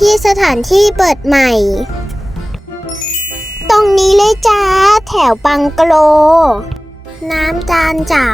ที่สถานที่เปิดใหม่ ตรงนี้เลยจ้า แถวบังกโลน้ำจานจ๋า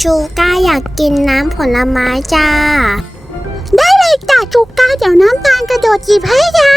ชูก้าอยากกินน้ำผลไม้จ้า ได้เลยจ้าชูก้าเดี๋ยวน้ำตาลกระโดดหยิบให้นะ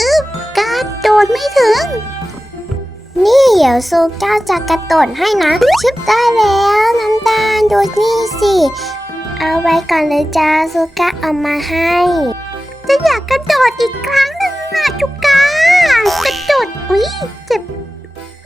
อึ๊บกระโดดไม่ถึง นี่เดี๋ยวซูก้าจะกระโดดให้นะ ชึบได้แล้วน้ำตาลดูนี่สิเอาไว้ก่อนเลยจ้าซูก้าเอามาให้ะอยากกระโดดอีกครั้งหนึ่งนะชูก้ากระโดดอุ้ยเจ็บ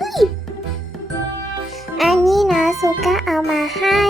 อุ้ยอันนี้นะซูก้าเอามาให้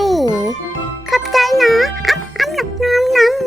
ขอบใจนะอ้ำอ้ำหนักน้ำน้ำ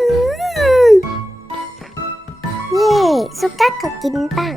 เย่ซูก้าขอกินบ้าง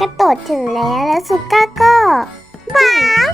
กระโดดถึงแล้วแล้วซูก้าก็ว้าว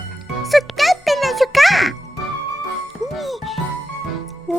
สุดยอดไปเลยซูก้า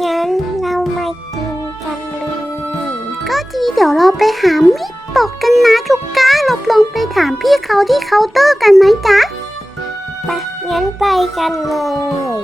งั้น ดีเดี๋ยวเราไปหามิดปอกกันนะชูก้าเราลองไปถามพี่เขาที่เคาน์เตอร์กันไหมจ๊ะไปงั้นไปกันเลย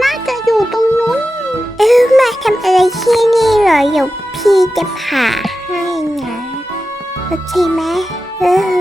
น่าจะอยู่ตรงนู้นเออมาทำอะไรที่นี่เหรอเดี๋ยวพี่จะผ่าให้นะโอเคไหมเออ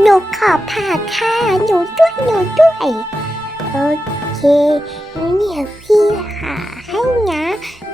หนูขอผ่าค่ะหนูด้วยหนูด้วยโอเคงั้นเดี๋ยวพี่ผ่าให้นะ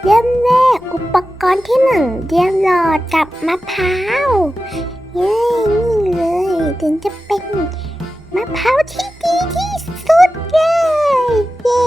เริ่มแรกอุปกรณ์ที่หนึ่งเรียมหลอดกับมะพร้าวเย้นี่เลย ถึงจะเป็นมะพร้าวที่ดีที่สุดเลยเย้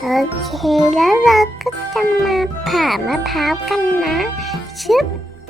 โอเคแล้วเราก็จะมาผ่ามะพร้าวกันนะชึบ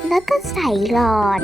แล้วก็ใส่หลอด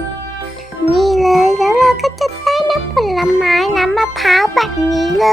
นี่เลยแล้วเราก็จะได้น้ำผลไม้น้ำมะพร้าวแบบนี้เล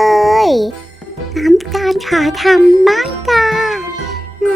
ยน้ำตาลขาทำบ้างจ้า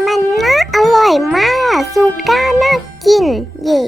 มันน่าอร่อยมาก ซูก้าน่ากิน เย่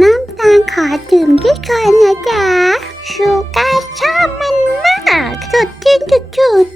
น้ำตาลขอดื่มด้วยคนนะจ๊ะซูก้าชอบมันมากสุดที่จุดจุด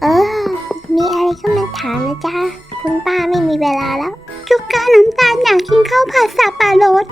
เออ มีอะไรก็มาถามนะจ๊ะ คุณป้าไม่มีเวลาแล้วซูก้าน้ำตาลอยากกินข้าวผัดสับปะรด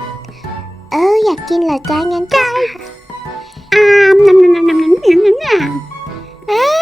เออ อยากกินเหรอจ๊ะงั้นจ้าอามน้ำน้ำน้ำน้ำน้ำน้ำน้ำเออ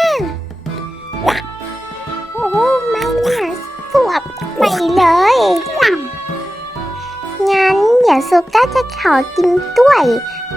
ดี๋ยวสุก้าจะขอกินด้วย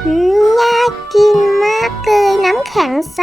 อืมน่ากินมากเลยน้ำแข็งใส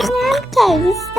น้ำแข็งใส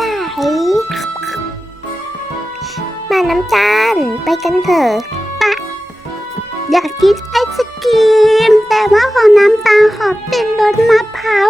มาน้ำจานไปกันเถอะอยากกินไอศกรีม แต่ว่าของน้ำตาลขอเป็นรสมะพร้าว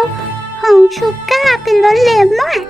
ของชูก้าเป็นรสเลมอน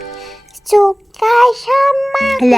ชูก้าชอบมากเล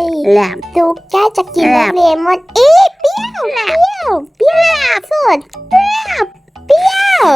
ยแหลมชูก้าจะกินรสเลมอนอีเปรี้ ยวเปรี้ยวเปรี้ยวสุดเปรี้ยวเปรี้ยว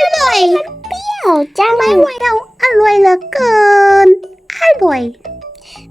อร่อยเปรี้ยวจังไม่ไหวเราอร่อยเหลือเกินอร่อย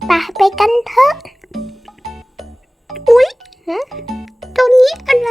ไปไปกันเถอะอุ๊ยฮะตรงนี้อะไร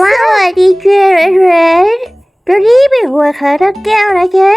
ว้าวสวัสดีเจ๊เรนตรงนี้เป็นหัวขาตะแก้วนะเจ๊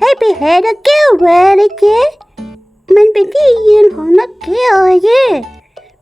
ให้ไปหาตะแก้วมาเลยเจ๊ มันเป็นที่ยืนของนักแก้วเลยเจ๊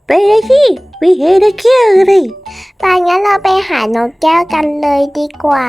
ไปเลยสิไปหาตะแก้วเลยไปงั้นเราไปหานกแก้วกันเลยดีกว่า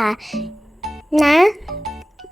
นะ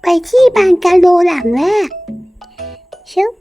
ไปที่บางกะโลหลังแรกชึบ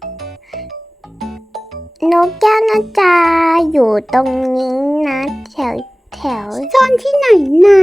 นกแก้วนะจ๊ะอยู่ตรงนี้นะแถวแถวซ่อนที่ไหนนะ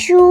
ชู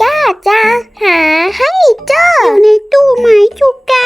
ก้าจะหาให้เจออยู่ในตู้ไม้ชูกา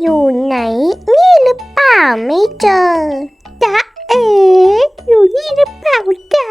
อยู่ไหน นี่หรือเปล่าไม่เจอจ๊ะเอ๋อยู่นี่หรือเปล่าจ๊ะ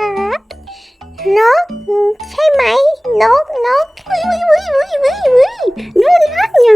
นกใช่ไหมนกนกวิวิวิววิววิววิวนู่นนั่นไง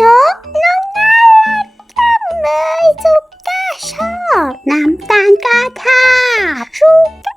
นกนกน่ารักจังเลยชูก้าชอบน้ำตาลกาทาบชูก้า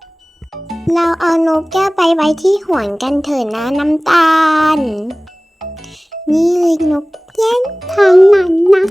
เราเอานกแก้วไปไว้ที่หวนกันเถอะนะน้ำตาล นี่เลยนก แก้วทางนั้นนะ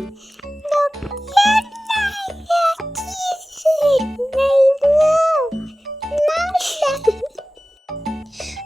นกแก้วน่ารักที่สุดในโลกน่ารัก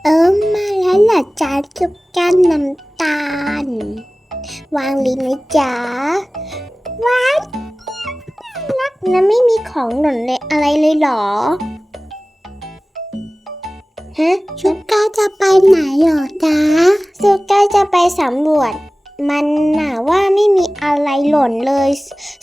เออมาแล้วล่ะจ้าจุกกันน้ำตาล วางลิ้นไหมจ๊ะว้ายน่ารักนะไม่มีของหล่นเลยอะไรเลยเหรอฮะชูก้าจะไปไหนหรอจ๊ะซูก้าจะไปสำรวจ มันน่ะว่าไม่มีอะไรหล่นเลย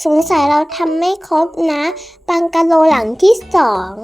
สงสัยเราทำไม่ครบนะบังกะโลหลังที่สอง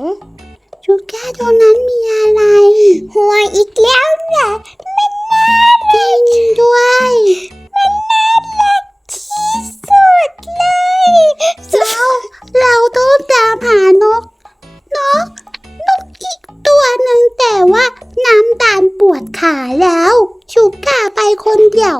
ชูก้าตรงนั้นมีอะไร หัวอีกแล้วนะจริงด้วยมันน่ารักที่สุดเลยเราเราต้องตามหานกนกนกอีกตัวหนึ่งแต่ว่าน้ำตาลปวดขาแล้วชูก้าไปคนเดียว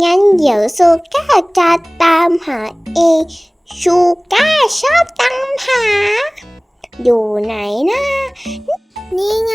งั้นเดี๋ยวซูก้าจะตามหาเองชูก้าชอบตามหา อยู่ไหนนะ นี่ไง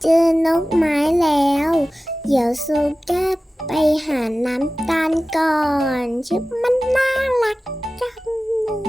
เจอนกไม้แล้ว เดี๋ยวซูก้าไปหาน้ำตาลก่อนชิบมันน่ารักจังเลย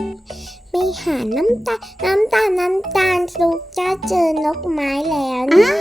ไปหาน้ำตาลน้ำตาลน้ำตาลซูก้าเจอนกไม้แล้วนี่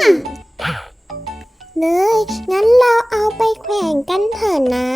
เนย งั้นเราเอาไปแขวนกันเถอะนะ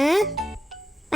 ไป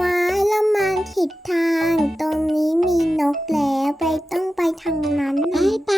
ว้ายเรามาผิดทาง ตรงนี้มีนกแล้วไปต้องไปทางนั้น ไปไป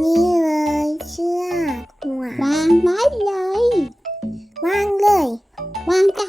นี่เลยเชือกหัววางไว้เลย วางเลย วางจ้ะ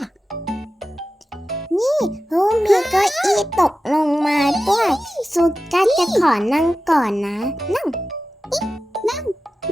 นี่โอ้มีเก้าอี้ตกลงมาด้วย สุกัสจะขอนั่งก่อนนะ นั่ง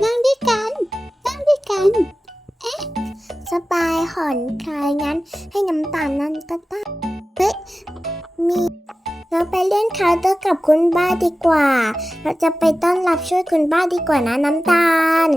นั่งด้วยกัน นั่งด้วยกัน เอ๊ะ สบายผ่อนคลายงั้น ให้น้ำตาลนั่นก็ได้เฮ้ย มี เราไปเล่นคาน์เตอร์กับคุณบ้าดีกว่า เราจะไปต้อนรับช่วยคุณบ้าดีกว่านะน้ำตาล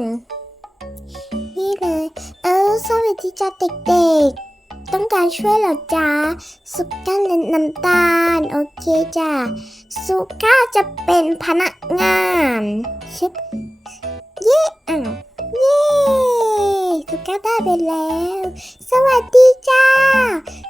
นี่เลย เออสวัสดีจ้าเด็กๆต้องการช่วยเหรอจ๊ะสุก้าและน้ำตาล โอเคจ้ะสุก้าจะเป็นพนักงานชิบ เย่อะเย่สุก้าได้ไปแล้ว สวัสดีจ้า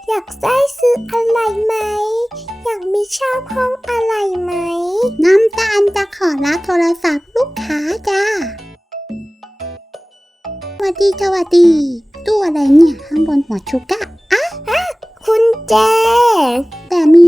อยากได้ซื้ออะไรไหม อยากมีเช่าห้องอะไรไหม น้ำตาลจะขอรับโทรศัพท์ลูกค้าจ้า สวัสดีสวัสดีตัวอะไรเนี่ย ข้างบนหัวชูก้าคุณแจ แต่มี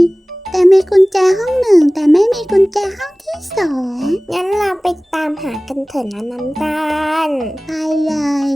แต่มีกุญแจห้องหนึ่งแต่ไม่มีกุญแจห้องที่สองงั้นเราไปตามหากันเถอะนะน้ำตาลไปเลย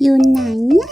อยู่ไหนเนี่ย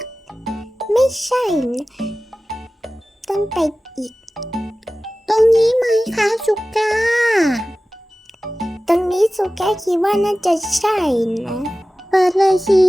ไม่ใช่นะต้องไปอีก ตรงนี้ไหมคะชูก้า ตรงนี้สุก้าคิดว่าน่าจะใช่นะ เปิดเลยสิ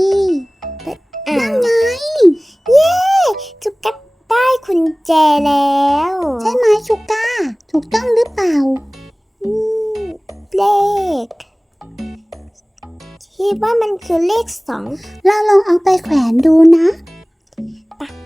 อ้านั่วนไง เย้สุก้า ได้คุณแจแล้ว ใช่ไหมชูก้า ถูกต้องหรือเปล่าอืมเลขคิดว่ามันคือเลขสองเราลองเอาไปแขวนดูนะ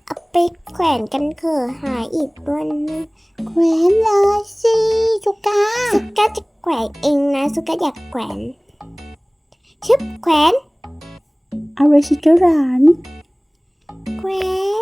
เอาไปแขวนกันเถอะหาอีกด้วยนะแขวนเลยสิชูก้าสุก้าจะแขวนเองนะสุก้าอยากแขวนชึบแขวนเอาเลยสิเจ้าหลานแขว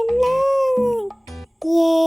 นเลย เย้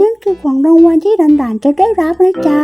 นั่นคือของรางวัลที่หลานๆจะได้รับนะจ๊ะ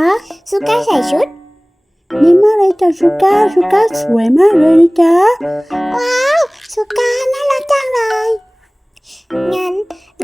สุก้าใส่ชุด ดีมากเลยจ้ะชูก้าชูก้าสวยมากเลยนะจ๊ะว้าวชูก้าน่ารักจังเลยงั้น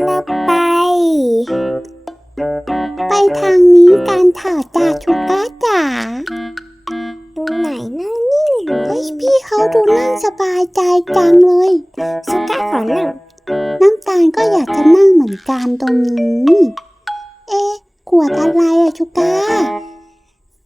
เราไป ไปทางนี้กันเถอะจ้าชูก้าจ๋าตรงไหนนะนี่เลเฮ้ยยพี่เขาดูนั่งสบายใจจังเลยสุก้าขอนั่ง น้ำตาลก็อยากจะนั่งเหมือนกันตรงนี้ เอ๊ะขวดอะไรอะชูก้า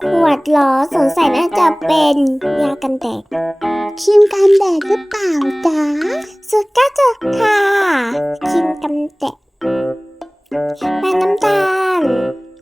ขวดเหรอสงสัยน่าจะเป็นยากันแดดครีมกันแดดหรือเปล่าจ๊ะสุก้าจะค่ะกินกันแดดไปน้ำตาล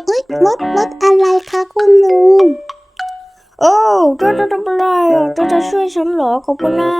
อุ้ยรถรถอะไรคะคุณลุง โอ้เจ้าจะทำอะไรอะเจ้าจะช่วยฉันเหรอขอบคุณนะ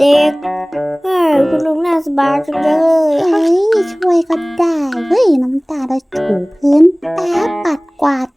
เด็กๆเฮ้ยคุณลุงน่าสบายจังเลยเฮ้ยช่วยก็ได้เฮ้ยน้ำตาเราถูพื้นแป๊บปัดกวาด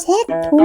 เช็ดถู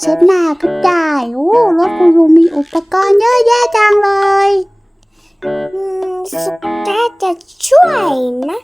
เช็ดหน้าก็ได้โอ้รถคุณลุงมีอุปกรณ์เยอะแยะจังเลยอืมสุก้าจะช่วยนะ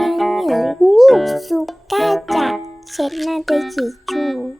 ยังเหลืออู้สุก้าจะเช็ดหน้าด้วยสีชูซึบ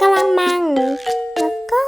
กระมัง แล้วก็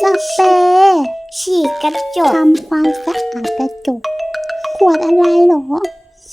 สเปรย์ฉีดกระจกทำความสะอาดกระจก ขวดอะไรเหรอ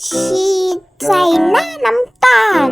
ฉีดใส่หน้าน้ำตาล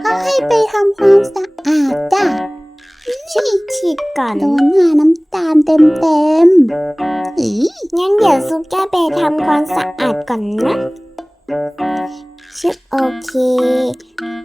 เขาให้ไปทำความสะอาดจ้ะผิดก่อนโดนหาน้ำตาลเต็มเต็มๆอีงั้นเดี๋ยวซุปแกไปทำความสะอาดก่อนนะ ชึบโอเค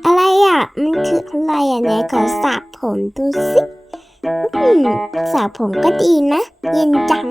อะไรอะ มันคืออะไรอะไหนขอสระผมดูสิอืมสระผมก็ดีนะ เย็นจัง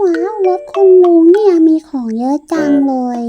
ว้าวรถคุณลุงเนี่ยมีของเยอะจังเลย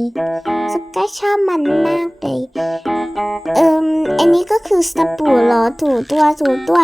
ซุปก็ชอบมันมากเลย เอิมอันนี้ก็คือสบู่เหรอถูตัวถูตัว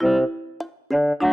ชึ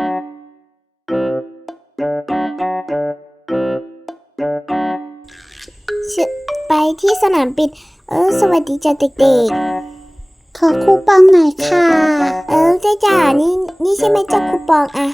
ที่สนามบินเออ สวัสดีจ้ะเด็กขอคูปองหน่อยค่ะๆเออจ้าจ้านี่นี่ใช่ไหมจ้าคูปองอะ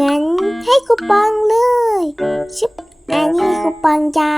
งั้นให้คูปองเลยชึบอันนี้คูปองจ้า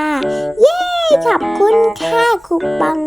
เย้ขอบคุณค่ะคูปอง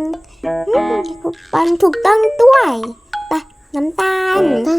อืมคูปองถูกต้องด้วยไปน้ำตาลไป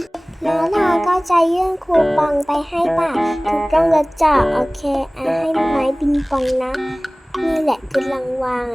แล้วเราก็จะยื่นคูปองไปให้ป่ะถูกต้องแล้วจ้ะโอเคอะให้ไม้บินปองนะ นี่แหละคือรางวัล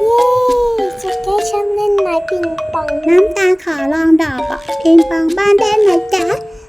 เย้จะแก้ชอบเล่นไม้ปิงปอง น้ำตาลขอลองดอกอะเพลงปองบ้านได้ไหมจ๊ะ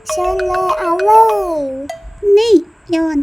เชิญเลยเอาเลย นี่โยน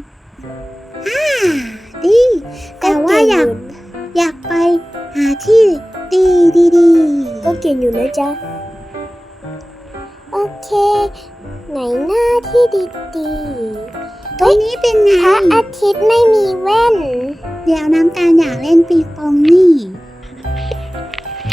อ่าดีแต่ว่าอยากอยากไปหาที่ดีดีดีก็เก่งอยู่นะจ๊ะ โอเค ไหนหน้าที่ดีตรงนี้เป็นไงๆพระอาทิตย์ไม่มีแว่น เดี๋ยวน้ำตาลอยากเล่นปีปองนี่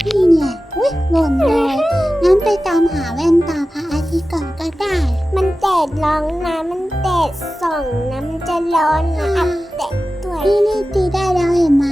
นี่เนี่ยอุ้ยหล่นเลยงั้นไปตามหาแว่นตาพระอาทิตย์ก่อนก็ได้ มันแดดร้องนะมันแดดส่องนะมันจะร้อนนะอับแดดด้วยนี่นี่ตีได้แล้วเห็นไหม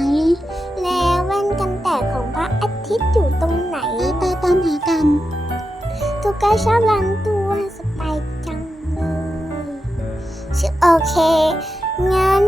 แล้วแว่นกันแดดของพระอาทิตย์อยู่ตรงไหน ไปไปตามหากันทุกกายชอบล้างตัวสบายจังเลยชื่อโอเคงั้น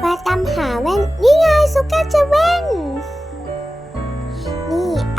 ไปตามหา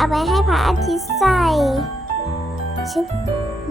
เอาไปให้พระอาทิตย์ใส่ชึบ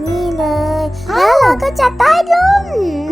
นี่เลย แล้วเราก็จะใต้ร่ม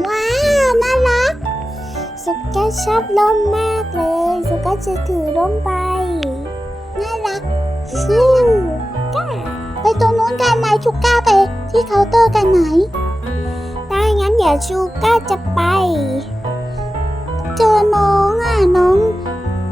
ว้าวน่ารักสุก้าชอบร่มมากเลยสุก้าจะถือร่มไปน่ารักชูก้าไปตรงนู้นกันไหมชุก้าไปที่เคาน์เตอร์กันไหนได้งั้นเดี๋ยวชูก้าจะไปเจอน้องอะน้อง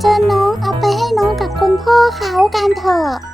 เจอน้องเอาไปให้น้องกับคุณพ่อเขากันเถอะ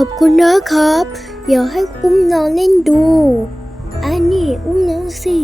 ขอบคุณนะครับเดี๋ยวให้อุ้มน้องเล่นดู อันนี้อุ้มน้องสิ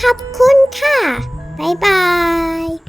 ขอบคุณค่ะ บ๊ายบาย